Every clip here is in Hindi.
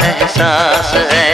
एहसास है।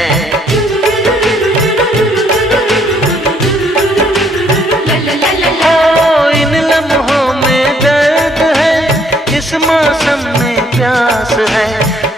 है मौसम में प्यास है।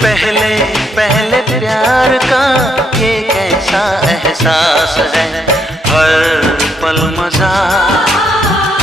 पहले पहले प्यार का ये कैसा एहसास है। हर पल मज़ा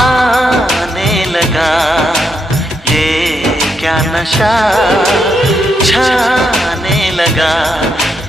आने लगा, ये क्या नशा?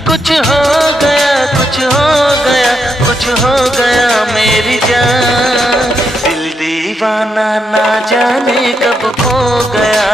कुछ हो गया, कुछ हो गया, कुछ हो गया मेरी जान। दिल दीवाना ना जाने कब खो गया।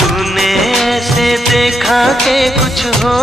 तूने ऐसे देखा के कुछ हो